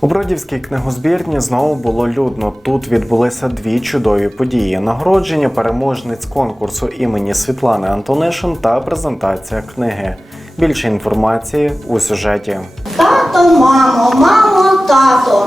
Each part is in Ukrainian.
У Бродівській книгозбірні знову було людно. Тут відбулися дві чудові події: нагородження переможниць конкурсу імені Світлани Антонишин та презентація книги. Більше інформації у сюжеті. Тато, мамо, мамо, тато.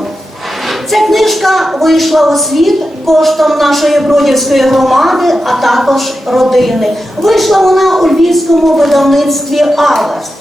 Ця книжка вийшла у світ коштом нашої бродівської громади, а також родини. Вийшла вона у львівському видавництві Авест.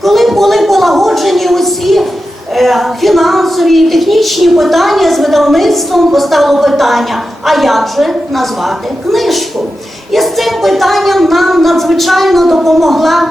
Коли були полагоджені усі фінансові і технічні питання з видавництвом, постало питання: а як же назвати книжку? І з цим питанням нам надзвичайно допомогла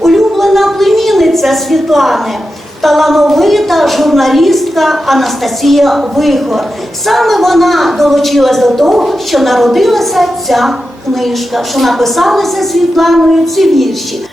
улюблена племінниця Світлани, талановита журналістка Анастасія Вихор. Саме вона долучилась до того, що народилася ця книжка, що написалися Світланою ці вірші.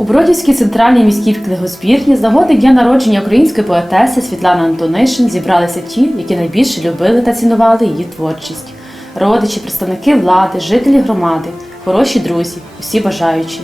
У Бродівській центральній міській книгозбірні з нагоди дня народження української поетеси Світлани Антонишин зібралися ті, які найбільше любили та цінували її творчість. Родичі, представники влади, жителі громади, хороші друзі, усі бажаючі.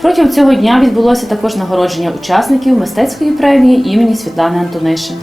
Протягом цього дня відбулося також нагородження учасників мистецької премії імені Світлани Антонишин,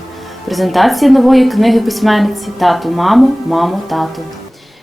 презентація нової книги письменниці Тату, мамо, мамо, тату.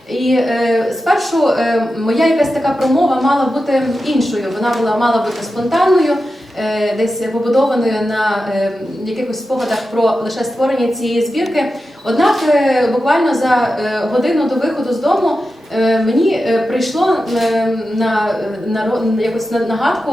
І е, спершу е, моя якась така промова мала бути іншою. Вона була мала бути спонтанною, е, десь побудованою на е, якихось спогадах про лише створення цієї збірки. Однак, е, буквально за е, годину до виходу з дому е, мені е, прийшло е, на, на, ро- якось на нагадку.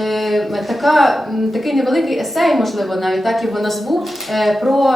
е, Така, такий невеликий есей, можливо, навіть так його назву, е, про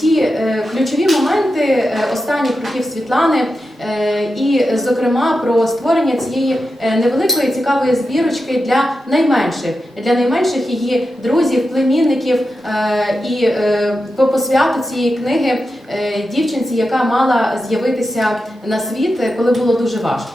ті е, ключові моменти е, останніх років Світлани, е, і, зокрема, про створення цієї е, невеликої цікавої збірочки для найменших, для найменших її друзів, племінників е, і е, по посвяту цієї книги е, дівчинці, яка мала з'явитися на світ, е, коли було дуже важко.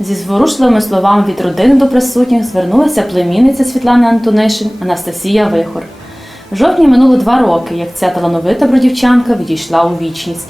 Зі зворушливими словами від родини до присутніх звернулася племінниця Світлани Антонишин Анастасія Вихор. Жовтні минуло два роки, як ця талановита бродівчанка відійшла у вічність.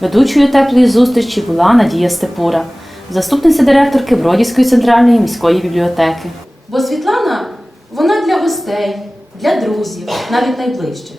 Ведучою теплої зустрічі була Надія Степура, заступниця директорки Бродівської центральної міської бібліотеки. Бо Світлана вона для гостей, для друзів, навіть найближчих.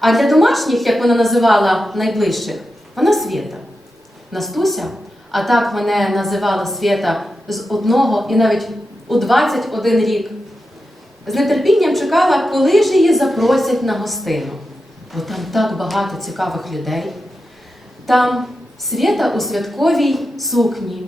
А для домашніх, як вона називала найближчих, вона Свєта. Настуся, а так мене називала Свєта з одного і навіть у 21 рік. З нетерпінням чекала, коли ж її запросять на гостину. Бо там так багато цікавих людей. Там Свєта у святковій сукні,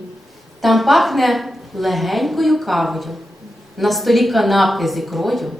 там пахне легенькою кавою, на столі канапки з ікрою,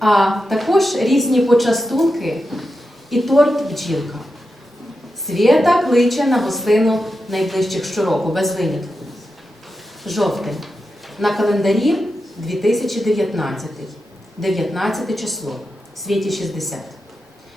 а також різні почастунки і торт бджілка. Свєта кличе на гостину найближчих щороку, без винятку. Жовтень. На календарі 2019. 19 число. Світі 60.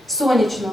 Сонячно.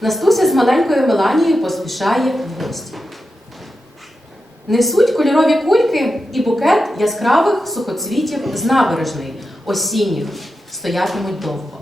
Настуся з маленькою Меланією поспішає в гості. Несуть кольорові кульки і букет яскравих сухоцвітів з набережної, осінніх, стоятимуть довго.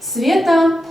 Свята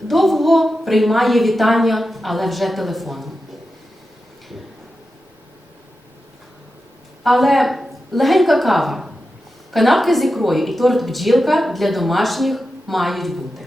довго приймає вітання, але вже телефоном. Але легенька кава, канапки з ікрою і торт бджілка для домашніх мають бути.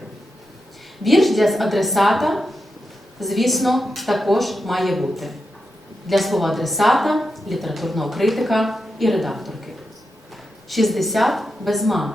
Вірш для адресата, звісно, також має бути. Для свого адресата, літературного критика і редакторки. 60 без мами.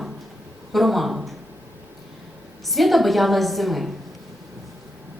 Про маму. Свята боялась зими,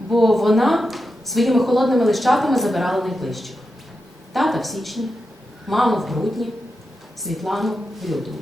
бо вона своїми холодними лищатами забирала найближчих. Тата в січні, маму в грудні, Світлану лютому.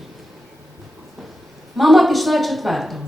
Мама пішла четвертого.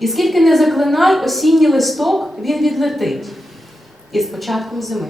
І скільки не заклинай осінній листок, він відлетить із початком зими.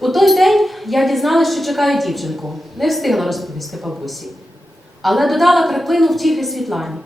У той день я дізналася, що чекаю дівчинку. Не встигла розповісти бабусі. Але додала краплину втіхи Світлані,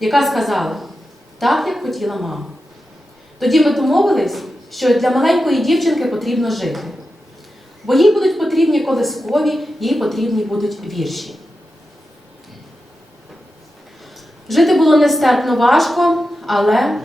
яка сказала так, як хотіла мама. Тоді ми домовились, що для маленької дівчинки потрібно жити. Бо їй будуть потрібні колискові, їй потрібні будуть вірші. Жити було нестерпно важко, але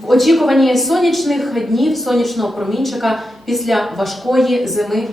в очікуванні сонячних днів, сонячного промінчика після важкої зими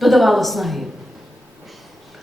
додавало снаги.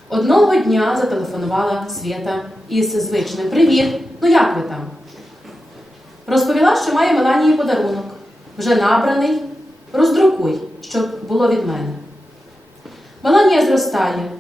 Одного дня зателефонувала Свята із звичним Привіт! Ну як ви там? Розповіла, що має Меланії подарунок. Вже набраний. Роздрукуй, щоб було від мене. Меланія зростає,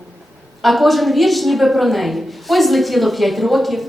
а кожен вірш ніби про неї. Ось злетіло п'ять років,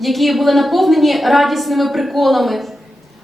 які були наповнені радісними приколами,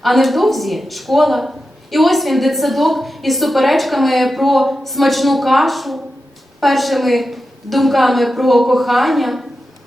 а невдовзі школа. І ось він дитсадок із суперечками про смачну кашу, першими думками про кохання,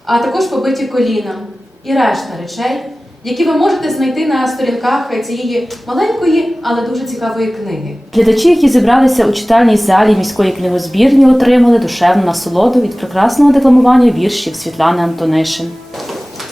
а також побиті коліна і решта речей, які ви можете знайти на сторінках цієї маленької, але дуже цікавої книги. Глядачі, які зібралися у читальній залі міської книгозбірні, отримали душевну насолоду від прекрасного декламування віршів Світлани Антонишин.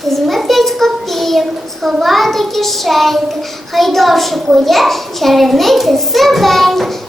Візьми п'ять копійок, сховай до кишеньки, хай довше кує чарівниця сивенька.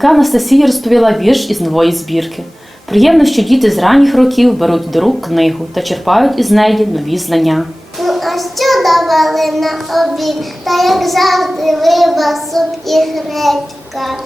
Донька Анастасія розповіла вірш із нової збірки. Приємно, що діти з ранніх років беруть до рук книгу та черпають із неї нові знання. Ну а що давали на обід? Та як завжди риба, суп і гречка.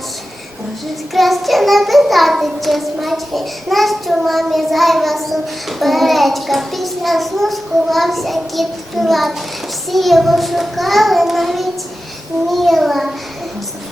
Краще не питати, чи смачний, нащо мамі зайва суперечка. Після сну скувався кіт співати. Всі його шукали, навіть міла.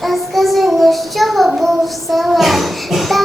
А скажи, ну з чого був салат? Та,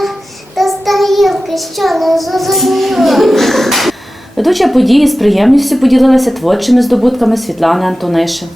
та з тарілки, що не зрозуміло. Ведуча події з приємністю поділилася творчими здобутками Світлани Антонишин.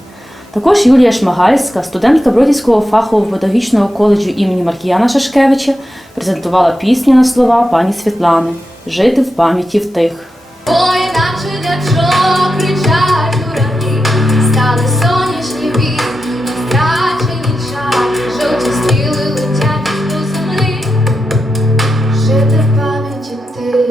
Також Юлія Шмагальська, студентка Бродівського фахового педагогічного коледжу імені Маркіяна Шашкевича, презентувала пісню на слова пані Світлани Жити в пам'яті в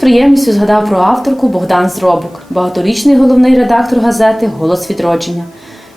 приємністю згадав про авторку Богдан Зробок, багаторічний головний редактор газети Голос відродження,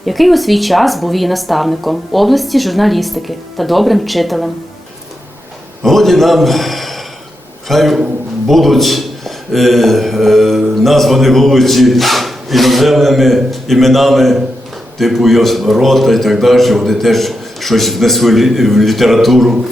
який у свій час був її наставником області журналістики та добрим вчителем. Годі нам хай будуть е, е, названі вулиці іноземними іменами, типу Йосипа Рота і так далі, вони теж щось внесли в літературу.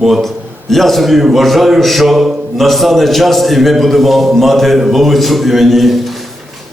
От. Я собі вважаю, що настане час, і ми будемо мати вулицю імені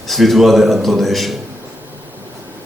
Світлани Антонишин.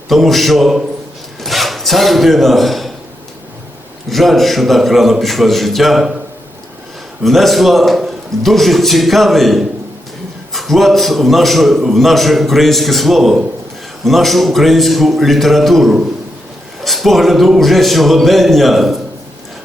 Тому що ця людина жаль, що так рано пішла з життя, внесла дуже цікавий вклад в наше, в наше українське слово, в нашу українську літературу. З погляду уже сьогодення,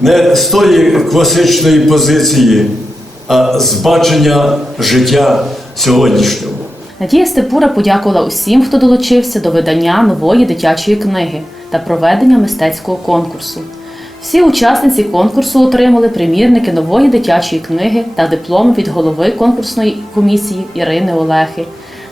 не з тої класичної позиції, а з бачення життя сьогоднішнього. Надія Степура подякувала усім, хто долучився до видання нової дитячої книги та проведення мистецького конкурсу. Всі учасниці конкурсу отримали примірники нової дитячої книги та дипломи від голови конкурсної комісії Ірини Олехи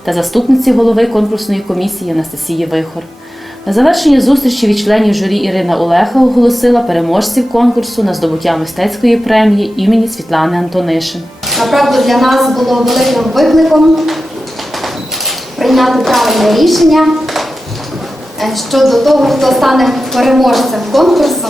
та заступниці голови конкурсної комісії Анастасії Вихор. На завершення зустрічі від членів журі Ірина Олеха оголосила переможців конкурсу на здобуття мистецької премії імені Світлани Антонишин. Направду для нас було великим викликом прийняти правильне рішення е, щодо того, хто стане переможцем конкурсу.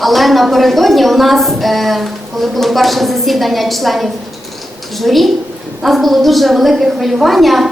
Але напередодні у нас, е, коли було перше засідання членів журі, у нас було дуже велике хвилювання,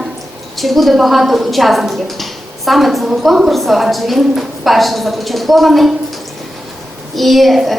чи буде багато учасників саме цього конкурсу, адже він вперше започаткований. І е,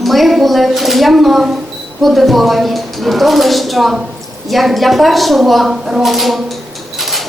ми були приємно подивовані від того, що як для першого року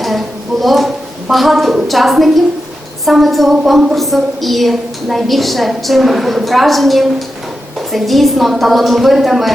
е, було багато учасників саме цього конкурсу, і найбільше чим ми були вражені, це дійсно талановитими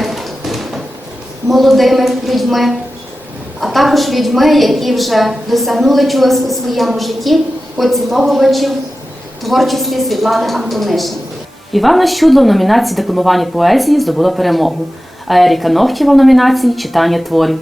молодими людьми, а також людьми, які вже досягнули чогось у своєму житті поціновувачів творчості Світлани Антонишин. Івана Щудло в номінації Декламування поезії здобула перемогу, а Еріка Ногтєва в номінації Читання творів.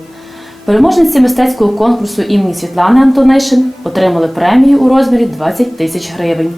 Переможниці мистецького конкурсу імені Світлани Антонишин отримали премію у розмірі 20 тисяч гривень.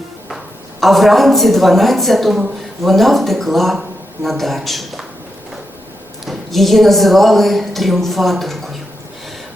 А вранці 12-го вона втекла на дачу. Її називали тріумфаторкою.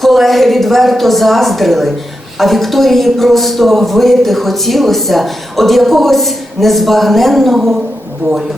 Колеги відверто заздрили, а Вікторії просто вити хотілося від якогось незбагненного болю.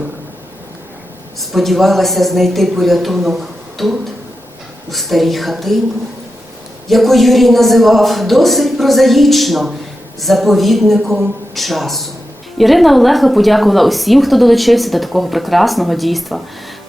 Сподівалася знайти порятунок тут, у старій хатині, яку Юрій називав досить прозаїчно заповідником часу. Ірина Олега подякувала усім, хто долучився до такого прекрасного дійства.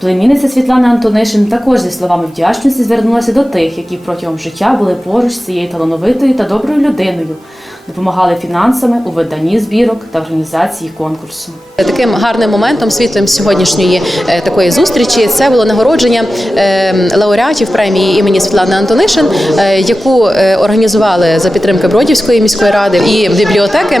Племінниця Світлана Антонишин також зі словами вдячності звернулася до тих, які протягом життя були поруч з цією талановитою та доброю людиною, допомагали фінансами у виданні збірок та організації конкурсу. Таким гарним моментом, світлим сьогоднішньої е, такої зустрічі, це було нагородження е, лауреатів премії імені Світлани Антонишин, е, яку організували за підтримки Бродівської міської ради і бібліотеки.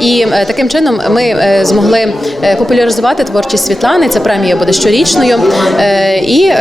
І таким чином ми змогли популяризувати творчість Світлани. Ця премія буде щорічною. І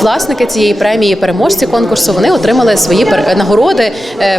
власники цієї премії, переможці конкурсу, вони отримали свої нагороди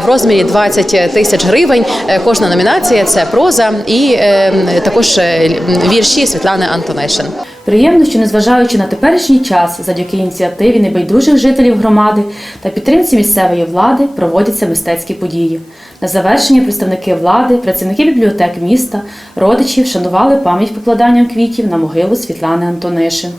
в розмірі 20 тисяч гривень. Е, Кожна номінація це проза і е, також е, вірші Світлани Антонишин. Приємно, що незважаючи на теперішній час, завдяки ініціативі небайдужих жителів громади та підтримці місцевої влади проводяться мистецькі події. На завершення представники влади, працівники бібліотек міста, родичі вшанували пам'ять покладанням квітів на могилу Світлани Антонишин.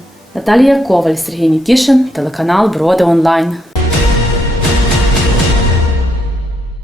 Наталія Коваль, Сергій Нікішин, телеканал Броди Онлайн.